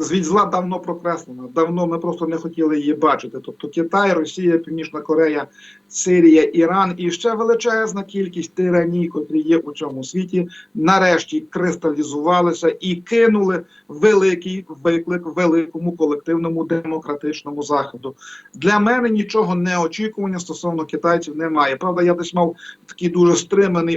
звідь зла давно прокреслена. Давно ми просто не хотіли її бачити. Тобто Китай, Росія, Північна Корея, Сирія, Іран і ще величезна кількість тираній, котрі є у цьому світі, нарешті кристалізувалися і кинули великий виклик великому колективному демократичному заходу. Для мене нічого неочікування стосовно китайців немає. Правда, я десь мав такий дуже стриманий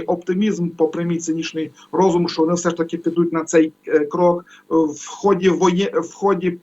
оптимізм, попри мій цинічний розум, що вони все ж таки підуть на цей е, крок в ході воє... в ході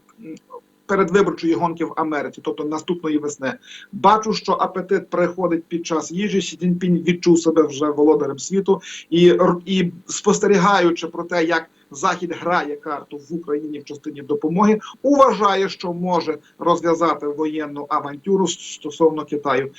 передвиборчої гонки в Америці, тобто наступної весни. Бачу, що апетит приходить під час їжі. Сі Цзіньпінь відчув себе вже володарем світу і, і спостерігаючи про те, як Захід грає карту в Україні в частині допомоги, уважає, що може розв'язати воєнну авантюру стосовно Китаю.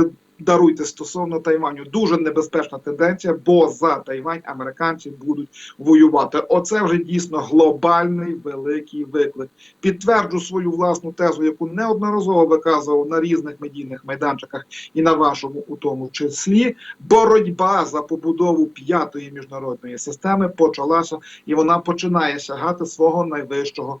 Даруйте стосовно Тайваню. Дуже небезпечна тенденція, бо за Тайвань американці будуть воювати. Оце вже дійсно глобальний великий виклик. Підтверджу свою власну тезу, яку неодноразово виказував на різних медійних майданчиках і на вашому у тому числі. Боротьба за побудову п'ятої міжнародної системи почалася, і вона починає сягати свого найвищого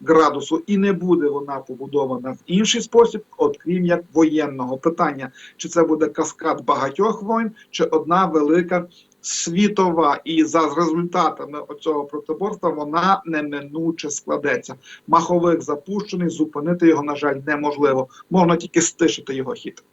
градусу. І не буде вона побудована в інший спосіб, от крім як воєнного питання, чи це буде каскад багатьох воїн, чи одна велика світова, і за результатами цього протиборства вона неминуче складеться. Маховик запущений, зупинити його, на жаль, неможливо. Можна тільки стишити його хід.